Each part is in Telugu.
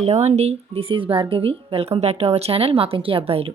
హలో అండి this is Bhargavi. Welcome back to our channel మా పెంకి అబ్బాయిలు.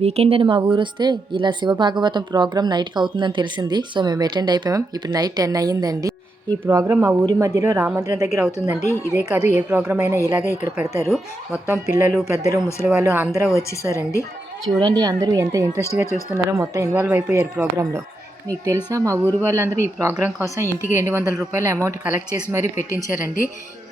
వీకెండ్ అని మా ఊరు వస్తే ఇలా శివభాగవతం ప్రోగ్రామ్ నైట్కి అవుతుందని తెలిసింది. సో మేము అటెండ్ అయిపోయాం. ఇప్పుడు నైట్ టెన్ అయ్యిందండి. ఈ ప్రోగ్రామ్ మా ఊరి మధ్యలో రామందిరం దగ్గర అవుతుందండి. ఇదే కాదు ఏ ప్రోగ్రామ్ అయినా ఇలాగే ఇక్కడ పెడతారు. మొత్తం పిల్లలు పెద్దలు ముసలి వాళ్ళు అందరూ వచ్చేసారండి. చూడండి అందరూ ఎంత ఇంట్రెస్ట్గా చూస్తున్నారో మొత్తం ఇన్వాల్వ్ అయిపోయారు ప్రోగ్రాంలో మీకు తెలుసా మా ఊరి వాళ్ళందరూ ఈ ప్రోగ్రాం కోసం ఇంటికి రెండు వందల రూపాయల అమౌంట్ కలెక్ట్ చేసి మరీ పెట్టించారండి.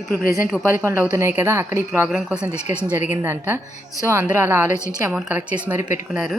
ఇప్పుడు ప్రజెంట్ ఉపాధి పనులు అవుతున్నాయి కదా అక్కడ ఈ ప్రోగ్రాం కోసం డిస్కషన్ జరిగిందంట. సో అందరూ అలా ఆలోచించి అమౌంట్ కలెక్ట్ చేసి మరీ పెట్టుకున్నారు.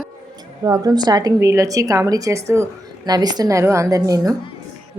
ప్రోగ్రామ్ స్టార్టింగ్ వీళ్ళు వచ్చి కామెడీ చేస్తూ నవ్విస్తున్నారు అందరు నేను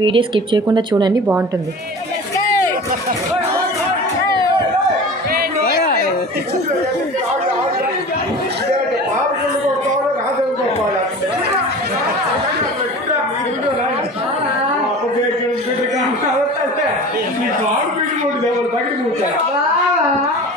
వీడియో స్కిప్ చేయకుండా చూడండి బాగుంటుంది.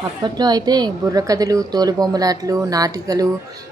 అప్పట్లో అయితే బుర్రకథలు తోలుబొమ్మలాట్లు తోలుబొమ్మలాటలు నాటికలు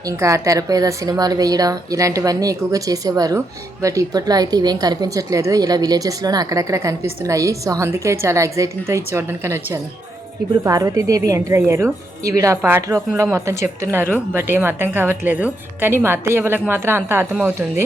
ఇంకా తెరపేద సినిమాలు వేయడం ఇలాంటివన్నీ ఎక్కువగా చేసేవారు. బట్ ఇప్పట్లో అయితే ఇవేం కనిపించట్లేదు. ఇలా విలేజెస్లోనే అక్కడక్కడ కనిపిస్తున్నాయి. సో అందుకే చాలా ఎగ్జైటింగ్తో ఇది చూడడానికని వచ్చాను. ఇప్పుడు పార్వతీదేవి ఎంటర్ అయ్యారు. ఈవిడ ఆ పాట రూపంలో మొత్తం చెప్తున్నారు. బట్ ఏం అర్థం కావట్లేదు. కానీ మా అత్తయ్య వాళ్ళకి మాత్రం అంతా అర్థమవుతుంది.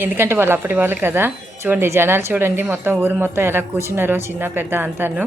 ఎందుకంటే వాళ్ళు అప్పటి వాళ్ళు కదా. చూడండి జనాలు చూడండి మొత్తం ఊరు మొత్తం ఎలా కూర్చున్నారో చిన్న పెద్ద అంతాను.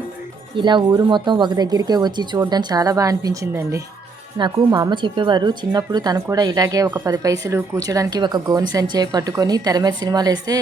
ఇలా ఊరు మొత్తం ఒక దగ్గరికే వచ్చి చూడడం చాలా బాగా అనిపించిందండి. నాకు మా అమ్మ చెప్పేవారు చిన్నప్పుడు తను కూడా ఇలాగే ఒక పది పైసలు కూర్చోడానికి ఒక గోన్ సంచే పట్టుకొని తెర మీద సినిమాలు వేస్తే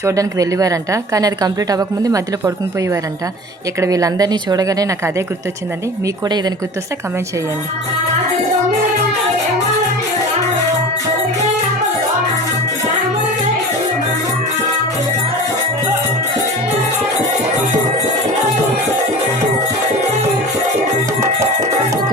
చూడడానికి వెళ్ళేవారంట. కానీ అది కంప్లీట్ అవ్వకముందు మధ్యలో పడుకుని పోయేవారంట. ఇక్కడ వీళ్ళందరినీ చూడగానే నాకు అదే గుర్తొచ్చిందండి. మీకు కూడా ఏదైనా గుర్తొస్తే కమెంట్ చేయండి.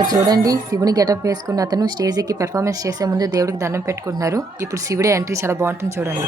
ఇక్కడ చూడండి శివుని గెటప్ వేసుకున్న అతను స్టేజ్ ఎక్కి పెర్ఫార్మెన్స్ చేసే ముందు దేవుడికి దండం పెట్టుకుంటున్నారు. ఇప్పుడు శివుడే ఎంట్రీ చాలా బాగుంటుంది చూడండి.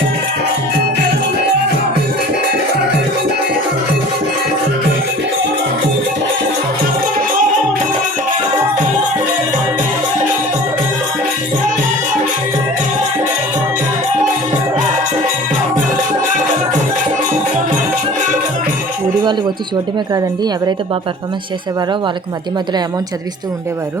ఊరి వాళ్ళు వచ్చి చూడటమే కాదండి. ఎవరైతే బాగా పర్ఫార్మెన్స్ చేసేవారో వాళ్ళకి మధ్య మధ్యలో అమౌంట్ చదివిస్తూ ఉండేవారు.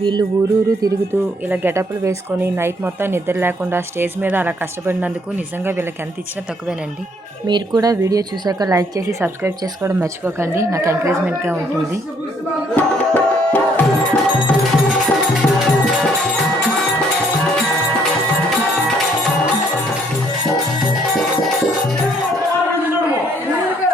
వీళ్ళు ఊరూరు తిరుగుతూ ఇలా గెటప్లు వేసుకొని నైట్ మొత్తం నిద్ర లేకుండా స్టేజ్ మీద అలా కష్టపడినందుకు నిజంగా వీళ్ళకి ఎంత ఇచ్చినా తక్కువేనండి. మీరు కూడా వీడియో చూసాక లైక్ చేసి సబ్స్క్రైబ్ చేసుకోవడం మర్చిపోకండి. నాకు ఎంకరేజ్మెంట్గా ఉంటుంది.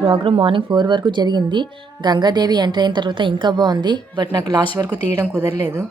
ప్రోగ్రామ్ మార్నింగ్ ఫోర్ వరకు జరిగింది. గంగాదేవి ఎంటర్ అయిన తర్వాత ఇంకా బాగుంది. బట్ నాకు లాస్ట్ వరకు తీయడం కుదరలేదు.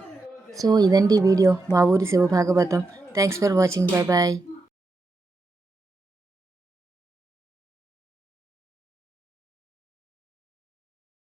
సో ఇదండి వీడియో. మా ఊరి శివభాగవతం thanks for watching. Bye bye